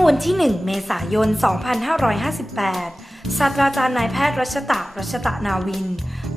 มื่อวันที่ 1 เมษายน 2558 ศาสตราจารย์นายแพทย์รัชตะรัชตะนาวิน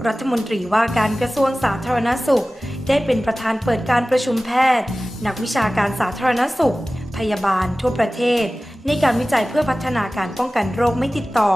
รัฐมนตรีว่าการกระทรวงสาธารณสุข ได้เป็นประธานเปิดการประชุมแพทย์ นักวิชาการสาธารณสุข พยาบาล ทั่วประเทศ ในการวิจัยเพื่อพัฒนาการป้องกันโรคไม่ติดต่อ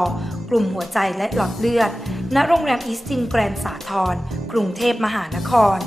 กลุ่มหัวใจและหลอดเลือด ณ โรงแรมอีสตินแกรนด์สาทรกรุงเทพมหานคร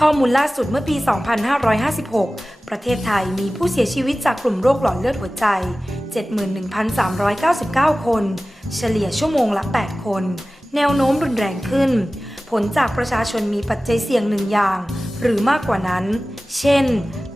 ข้อมูลล่าสุดเมื่อปี 2556 ประเทศไทยมีผู้เสียชีวิตจากกลุ่มโรคหลอดเลือดหัวใจ 71,399 คน เฉลี่ยชั่วโมงละ 8 คน แนวโน้มรุนแรงขึ้น ผลจากประชาชนมีปัจจัยเสี่ยงหนึ่งอย่าง หรือมากกว่านั้น เช่น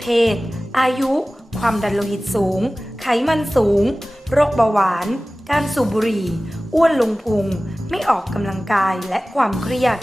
เพศ อายุ ความดันโลหิตสูง ไขมันสูง โรคเบาหวาน การสูบบุหรี่ อ้วนลงพุง ไม่ออกกำลังกายและความเครียด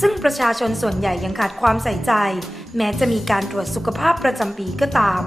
ซึ่งประชาชนส่วนใหญ่ยังขาดความใส่ใจ แม้จะมีการตรวจสุขภาพประจำปีก็ตาม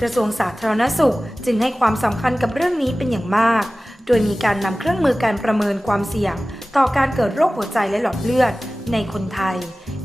กระทรวงสาธารณสุขจึงให้ความสำคัญกับเรื่องนี้เป็นอย่างมาก โดยมีการนำเครื่องมือการประเมินความเสี่ยง ต่อการเกิดโรคหัวใจและหลอดเลือด ในคนไทย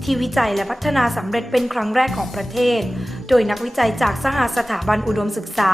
ที่วิจัยและพัฒนาสำเร็จเป็นครั้งแรกของประเทศ โดยนักวิจัยจากสหสถาบันอุดมศึกษา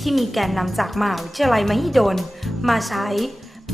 ที่มีแกนนำจากมหาวิทยาลัยมหิดล มาใช้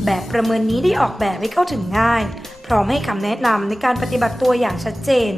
แบบประเมินนี้ได้ออกแบบให้เข้าถึงง่าย พร้อมให้คำแนะนำในการปฏิบัติตัวอย่างชัดเจน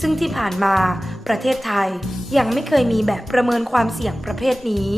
ซึ่งที่ผ่านมาประเทศไทยยังไม่เคยมีแบบประเมินความเสี่ยงประเภทนี้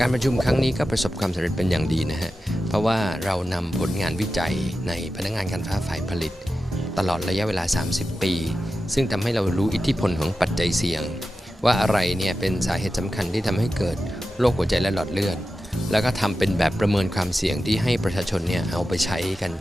การประชุมครั้งนี้ก็ประสบความสำเร็จเป็นอย่างดีนะฮะ เพราะว่าเรานำผลงานวิจัยในพนักงานการฟ้าฝ่ายผลิต ตลอดระยะเวลา 30 ปี ซึ่งทำให้เรารู้อิทธิพลของปัจจัยเสี่ยง ว่าอะไรเนี่ยเป็นสาเหตุสำคัญที่ทำให้เกิดโรคหัวใจและหลอดเลือด แล้วก็ทำเป็นแบบประเมินความเสี่ยงที่ให้ประชาชนเนี่ยเอาไปใช้กัน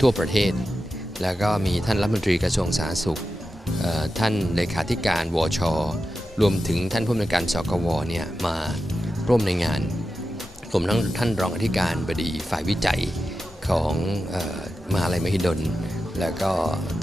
ทั่วประเทศ แล้วก็มีท่านรัฐมนตรีกระทรวงสาธารณสุขท่านเลขาธิการวช รวมถึงท่านผู้อำนวยการสกวเนี่ยมาร่วมในงานรวมทั้งท่านรองอธิการบดีฝ่ายวิจัยของออมหาลัยมหิดล แล้วก็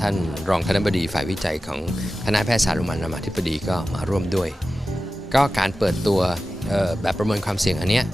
ท่านรองคณบดีฝ่ายวิจัยของคณะแพทยศาสตร์โรงพยาบาลรามาธิบดีก็มาร่วมด้วย ก็การเปิดตัวแบบประเมินความเสี่ยงอันเนี้ย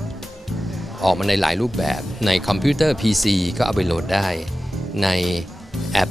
ออกมาในหลายรูปแบบ ในคอมพิวเตอร์ PC ก็เอาไปโหลดได้ ในแอป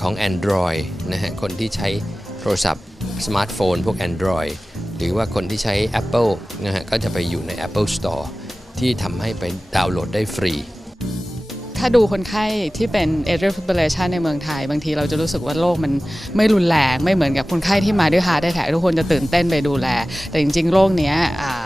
ของ Android นะฮะ คนที่ใช้โทรศัพท์สมาร์ทโฟนพวก Android หรือว่าคนที่ใช้ Apple นะฮะ ก็จะไปอยู่ใน Apple Store ที่ทำให้ไปดาวน์โหลดได้ฟรี ถ้าดูคนไข้ที่เป็น atrial fibrillation ในเมืองไทย บางทีเราจะรู้สึกว่าโรคมันไม่รุนแรง ไม่เหมือนกับคนไข้ที่มาด้วยฮาร์ดแทกทุกคนจะตื่นเต้นไปดูแล แต่จริงๆ โรคเนี้ยอ่า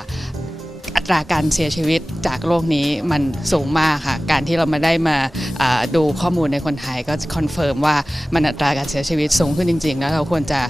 ตราการเสียชีวิตจากโรคนี้มันสูงมากค่ะ การที่เรามาได้มาดูข้อมูลในคนไทยก็คอนเฟิร์มว่ามันอัตราการเสียชีวิตสูงขึ้นจริง ๆ แล้วเราควรจะ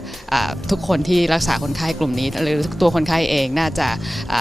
ทุกคนที่รักษาคนไข้กลุ่มนี้ หรือตัวคนไข้เองน่าจะ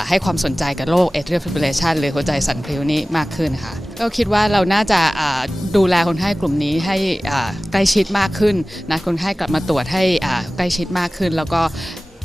ให้ความสนใจกับโรค atrial fibrillation หรือหัวใจสั่นพลิ้วนี้มากขึ้นค่ะ ก็คิดว่าเราน่าจะดูแลคนไข้กลุ่มนี้ให้ใกล้ชิดมากขึ้นนัดคนไข้กลับมาตรวจให้ใกล้ชิดมากขึ้น แล้วก็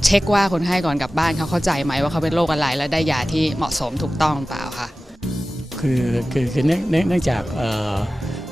เช็คว่าคนไข้ก่อนกลับบ้านเขาเข้าใจไหมว่าเขาเป็นโรคอะไรและได้ยาที่เหมาะสมถูกต้องเปล่าคะคือคือคือเนื่องจาก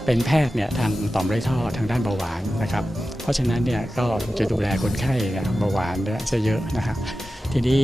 เป็นแพทย์เนี่ยทางต่อมไร้ท่อทางด้านเบาหวานนะครับ เพราะฉะนั้นเนี่ยก็จะดูแลคนไข้เบาหวานเยจะเยอะนะฮะ ทีนี้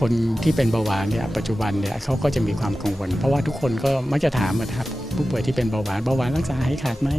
คนที่เป็นเบาหวานเนี่ยปัจจุบันเนี่ยเขาก็จะมีความกังวล เพราะว่าทุกคนก็มักจะถามนะครับผู้ป่วยที่เป็นเบาหวานเบาหวานรักษาหายขาดไหม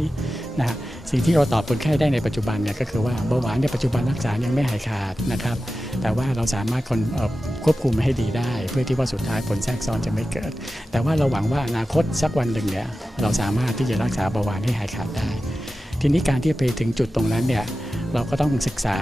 นะฮะสิ่งที่เราตอบคนไข้ได้ในปัจจุบันเนี่ยก็คือว่าเบาหวานในยปัจจุบันรักษายังไม่หายขาดนะครับ แต่ว่าเราสามารถคนควบคุมให้ดีได้ เพื่อที่ว่าสุดท้ายผลแทรกซ้อนจะไม่เกิด แต่ว่าเราหวังว่าอนาคตสักวันหนึ่งเนี่ยเราสามารถที่จะรักษาเบาหวานให้หายขาดได้ ทีนี้การที่ไปถึงจุดตรงนั้นเนี่ยเราก็ต้องศึกษา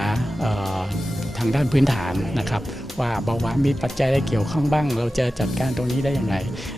ทางด้านพื้นฐานนะครับ ว่าเบาหวานมีปัจจัยอะไรเกี่ยวข้องบ้าง เราจะจัดการตรงนี้ได้อย่างไร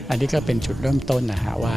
อันนี้ก็เป็นจุดเริ่มต้นนะฮะว่า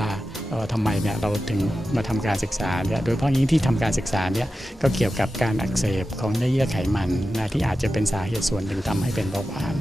ทำไมเนี่ยเราถึงมาทำการศึกษาเนี่ยโดยเฉพาะยิ่งที่ทำการศึกษาเนี่ยก็เกี่ยวกับการอักเสบของเนื้อเยื่อไขมันนะที่อาจจะเป็นสาเหตุส่วนหนึ่งทำให้เป็นเบาหวาน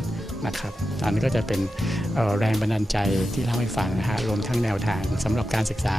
นะครับอันนี้ก็จะเป็นแรงบันดาลใจที่เล่าให้ฟังนะฮะรวมทั้งแนวทางสำหรับการศึกษา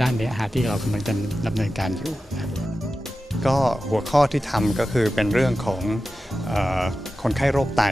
ด้านเนี้ยฮะที่เรากำลังดำเนินการอยู่ ก็หัวข้อที่ทำก็คือเป็นเรื่องของออคนไข้โรคไต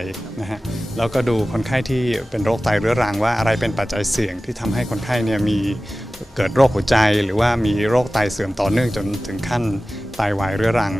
นะฮะแล้วก็ดูคนไข้ที่เป็นโรคไตเรื้อรังว่าอะไรเป็นปัจจัยเสี่ยงที่ทำให้คนไข้เนี่ยมีเกิดโรคหัวใจ หรือว่ามีโรคไตเสื่อมต่อเนื่องจนถึงขั้นไตวายเรื้อรัง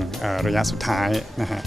ระยะสุดท้ายนะฮะ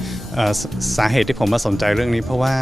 สาเหตุที่ผมมาสนใจเรื่องนี้ เพราะว่า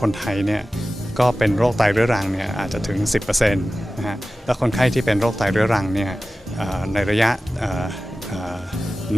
คนไทยเนี่ยก็เป็นโรคไตเรื้อรังเนี่ยอาจจะถึง 10%นะฮะแล้วคนไข้ที่เป็นโรคไตเรื้อรังเนี่ยในระยะ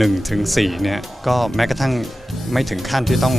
1ถึง4เนี่ยก็แม้กระทั่งไม่ถึงขั้นที่ต้อง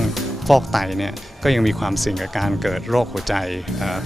ฟอกไตเนี่ยก็ยังมีความเสี่ยงกับการเกิดโรคหัวใจ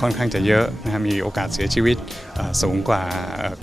ค่อนข้างจะเยอะนะฮะมีโอกาสเสียชีวิตสูงกว่า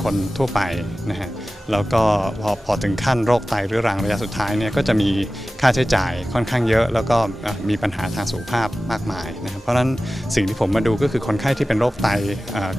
คนทั่วไปนะฮะแล้วก็พอพอถึงขั้นโรคไตเรื้อรังระยะสุดท้ายเนี่ยก็จะมีค่าใช้จ่ายค่อนข้างเยอะ แล้วก็มีปัญหาทางสุขภาพมากมายนะครับเพราะฉะนั้นสิ่งที่ผมมาดูก็คือคนไข้ที่เป็นโรคไต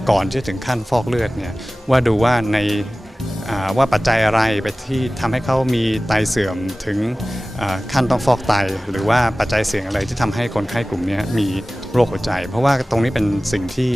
ก่อนที่ถึงขั้นฟอกเลือดเนี่ยว่าดูว่าใน ว่าปัจจัยอะไรไปที่ทำให้เขามีไตเสื่อมถึงขั้นต้องฟอกไต หรือว่าปัจจัยเสี่ยงอะไรที่ทำให้คนไข้กลุ่มนี้มีโรคหัวใจ เพราะว่าตรงนี้เป็นสิ่งที่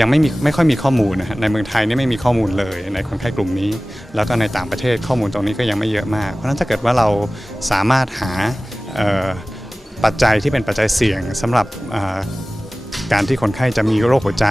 ยังไม่มีไม่ค่อยมีข้อมูลนะฮะในเมืองไทยนี่ไม่มีข้อมูลเลย ในคนไข้กลุ่มนี้ แล้วก็ในต่างประเทศข้อมูลตรงนี้ก็ยังไม่เยอะมาก เพราะฉะนั้นถ้าเกิดว่าเราสามารถหาปัจจัยที่เป็นปัจจัยเสี่ยงสำหรับการที่คนไข้จะมีโรคหัวใจ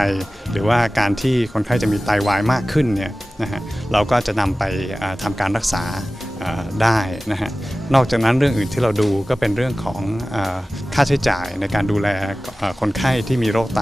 หรือว่าการที่คนไข้จะมีไตวายมากขึ้นเนี่ย นะฮะเราก็จะนำไปทำาการรักษาได้นะฮะนอกจากนั้นเรื่องอื่นที่เราดูก็เป็นเรื่องของค่าใช้จ่ายในการดูแลคนไข้ที่มีโรคไต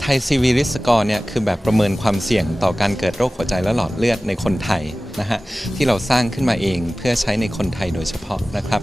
ไทยซีวีริสกอร์เนี่ยคือแบบประเมินความเสี่ยงต่อการเกิดโรคหัวใจและหลอดเลือดในคนไทย นะฮะที่เราสร้างขึ้นมาเองเพื่อใช้ในคนไทยโดยเฉพาะนะครับ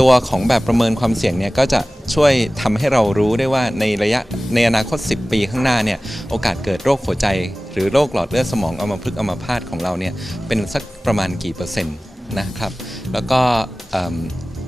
ตัวของแบบประเมินความเสี่ยงเนี่ยก็จะช่วยทำให้เรารู้ได้ว่าในระยะในอนาคต 10 ปีข้างหน้าเนี่ยโอกาสเกิดโรคหัวใจ หรือโรคหลอดเลือดสมองอัมพฤกษ์อัมพาตของเราเนี่ยเป็นสักประมาณกี่เปอร์เซ็นต์นะครับแล้วก็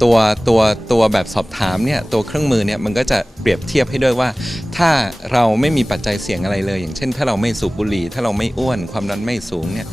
ตัวตัวตัวแบบสอบถามเนี่ยตัวเครื่องมือเนี่ยมันก็จะเปรียบเทียบให้ด้วยว่า ถ้าเราไม่มีปัจจัยเสี่ยงอะไรเลย อย่างเช่น ถ้าเราไม่สูบบุหรี่ ถ้าเราไม่อ้วนความดันไม่สูงเนี่ย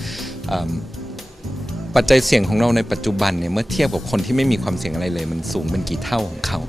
ปัจจัยเสี่ยงของเราในปัจจุบันเนี่ยเมื่อเทียบกับคนที่ไม่มีความเสี่ยงอะไรเลย มันสูงเป็นกี่เท่าของเขา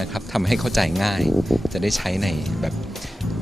นะครับทำให้เข้าใจง่าย จะได้ใช้ในแบบ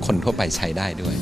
คนทั่วไปใช้ได้ด้วย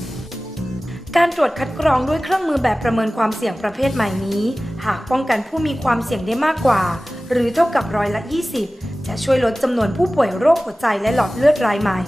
การตรวจคัดกรองด้วยเครื่องมือแบบประเมินความเสี่ยงประเภทใหม่นี้ หากป้องกันผู้มีความเสี่ยงได้มากกว่า หรือเท่ากับร้อยละ 20 จะช่วยลดจำนวนผู้ป่วยโรคหัวใจและหลอดเลือดรายใหม่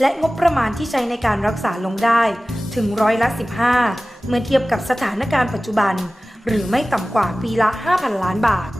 และงบประมาณที่ใช้ในการรักษาลงได้ ถึงร้อยละ 15 เมื่อเทียบกับสถานการณ์ปัจจุบัน หรือไม่ต่ำกว่าปีละ 5,000 ล้านบาท